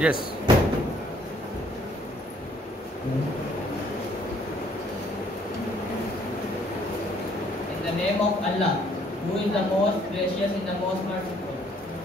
Yes. In the name of Allah, who is the most gracious and the most merciful.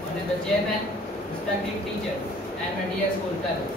Honorable Chairman, respected teachers, and my dear school fellows.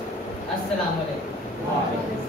Assalamu alaikum.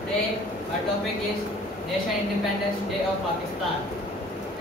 Today, my topic is Nation Independence Day of Pakistan.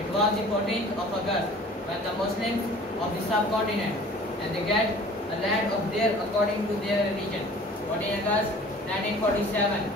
It was the 14th of August when the Muslims of the subcontinent and they get a land of their according to their religion. 14 August 1947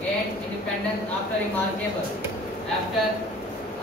gained independence after remarkable after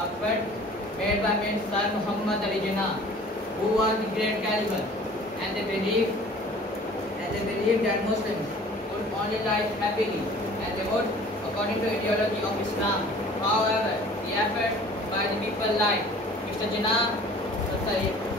effort made by Mir Sir Muhammad Ali Jinnah, who was the great caliber, and they believed and they believed that Muslims would only live happily and they would according to ideology of Islam. However, the effort by the people like Mr. Jinnah,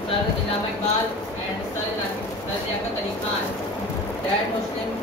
Sir Allama Iqbal and Sir that Muslims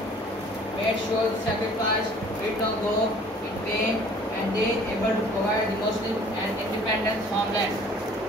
made sure the sacrifice did not go in vain and they able to provide the Muslim and independent homeland.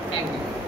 Thank you.